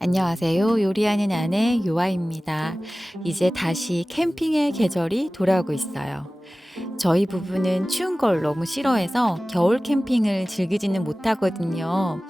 안녕하세요. 요리하는 아내 요아입니다. 이제 다시 캠핑의 계절이 돌아오고 있어요. 저희 부부는 추운 걸 너무 싫어해서 겨울 캠핑을 즐기지는 못하거든요.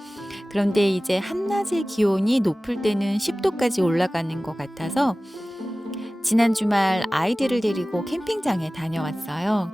그런데 이제 한낮의 기온이 높을 때는 10도까지 올라가는 것 같아서 지난 주말 아이들을 데리고 캠핑장에 다녀왔어요.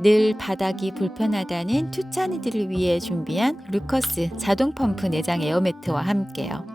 늘 바닥이 불편하다는 투찬이들을 위해 준비한 루커스 자동 펌프 내장 에어매트와 함께요.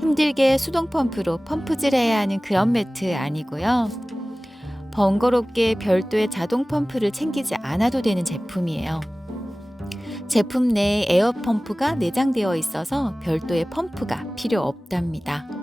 힘들게 수동 펌프로 펌프질해야 하는 그런 매트 아니고요. 번거롭게 별도의 자동 펌프를 챙기지 않아도 되는 제품이에요. 제품 내에 에어 펌프가 내장되어 있어서 별도의 펌프가 필요 없답니다.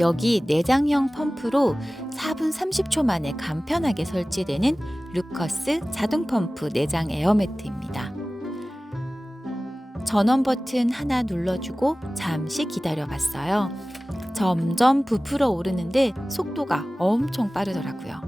여기 내장형 펌프로 4분 30초 만에 간편하게 설치되는 루커스 자동 펌프 내장 에어매트입니다. 전원 버튼 하나 눌러주고 잠시 기다려 봤어요. 점점 부풀어 오르는데 속도가 엄청 빠르더라고요.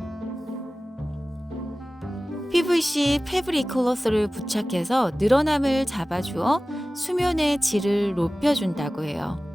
PVC 패브릭 클로스를 부착해서 늘어남을 잡아주어 수면의 질을 높여준다고 해요.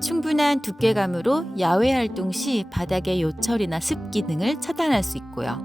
충분한 두께감으로 야외 활동 시 바닥의 요철이나 습기 등을 차단할 수 있고요.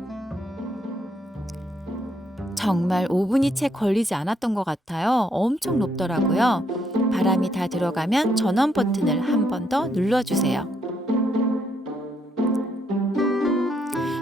정말 5분이 채 걸리지 않았던 것 같아요. 엄청 높더라고요. 바람이 다 들어가면 전원 버튼을 한 번 더 눌러주세요.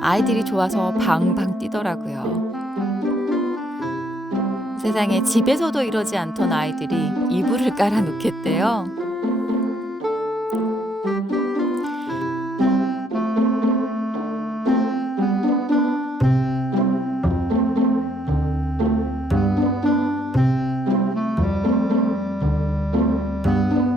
아이들이 좋아서 방방 뛰더라고요. 세상에 집에서도 이러지 않던 아이들이 이불을 깔아 놓겠대요.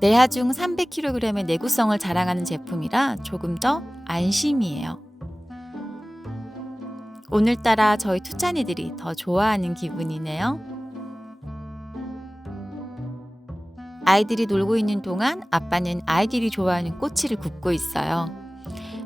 내하 중 300kg의 내구성을 자랑하는 제품이라 조금 더 안심이에요. 오늘따라 저희 투찬이들이 더 좋아하는 기분이네요. 아이들이 놀고 있는 동안 아빠는 아이들이 좋아하는 꼬치를 굽고 있어요.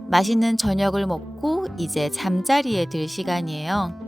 맛있는 저녁을 먹고 이제 잠자리에 들 시간이에요.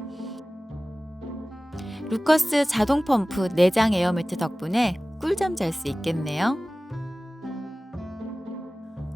루커스 자동 펌프 내장 에어매트 덕분에 꿀잠 잘 수 있겠네요.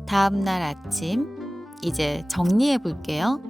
다음 날 아침 이제 정리해 볼게요.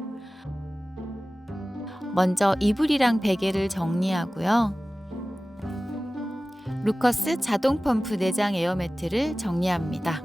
먼저 이불이랑 베개를 정리하고요. 루커스 자동 펌프 내장 에어매트를 정리합니다.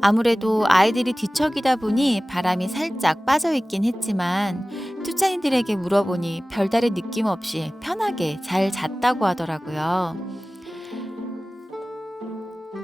아무래도 아이들이 뒤척이다 보니 바람이 살짝 빠져 있긴 했지만 투찬이들에게 물어보니 별다른 느낌 없이 편하게 잘 잤다고 하더라고요.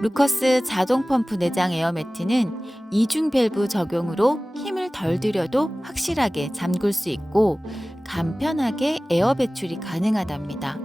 루커스 자동 펌프 내장 에어매트는 이중 밸브 적용으로 힘을 덜 들여도 확실하게 잠글 수 있고 간편하게 에어 배출이 가능하답니다.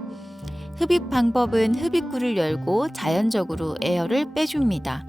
흡입 방법은 흡입구를 열고 자연적으로 에어를 빼줍니다.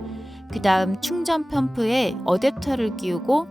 그 다음 충전 펌프에 어댑터를 끼우고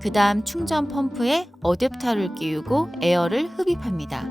그 다음 충전 펌프에 어댑터를 끼우고 에어를 흡입합니다.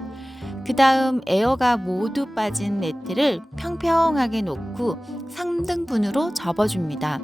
그 다음 에어가 모두 빠진 매트를 평평하게 놓고 상등분으로 접어줍니다.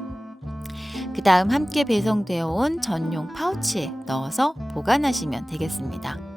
그 다음 함께 배송되어 온 전용 파우치에 넣어서 보관하시면 되겠습니다.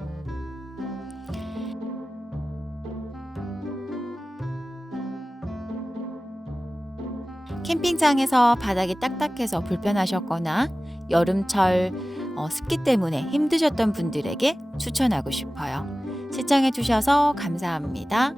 캠핑장에서 바닥이 딱딱해서 불편하셨거나 여름철 어, 습기 때문에 힘드셨던 분들에게 추천하고 싶어요. 시청해 주셔서 감사합니다.